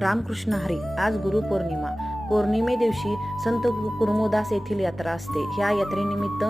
रामकृष्ण हरी आज गुरुपौर्णिमा. पौर्णिमे दिवशी संत कुर्मोदास येथील यात्रा असते. ह्या यात्रेनिमित्त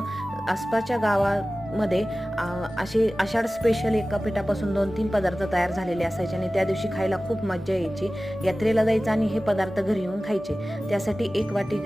आसपासच्या गावामध्ये असे आषाढ स्पेशल एका पिठापासून दोन तीन पदार्थ तयार झालेले असायचे आणि त्या दिवशी खायला खूप मज्जा यायची. यात्रेला जायचं आणि हे पदार्थ घरी येऊन खायचे. त्यासाठी एक वाटी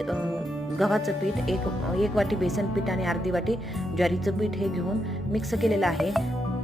गव्हाचं पीठ एक एक वाटी बेसन पीठ आणि अर्धी वाटी ज्वारीचं पीठ हे घेऊन मिक्स केलेलं आहे.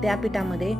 त्या पिठामध्ये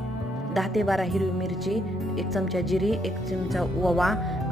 दहा ते बारा हिरवी मिरची एक चमचा जिरी एक चमचा ओवा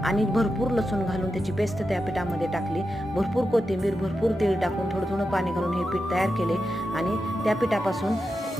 आणि भरपूर लसूण घालून त्याची पेस्ट त्या पिठामध्ये टाकली. भरपूर कोथिंबीर भरपूर तेल टाकून थोडं थोडं पाणी घालून हे पीठ तयार केले आणि त्या पिठापासून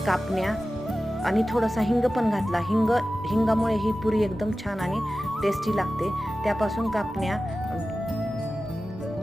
कापण्या आणि थोडासा हिंग पण घातला. हिंग हिंगामुळे ही पुरी एकदम छान आणि टेस्टी लागते. त्यापासून कापण्या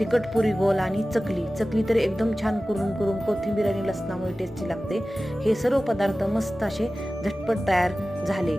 तिखट पुरी गोल आणि चकली. चकली तर एकदम छान करून करून कोथिंबीर आणि लसणामुळे टेस्टी लागते. हे सर्व पदार्थ मस्त असे झटपट तयार झाले.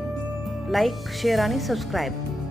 लाईक शेअर आणि सबस्क्राईब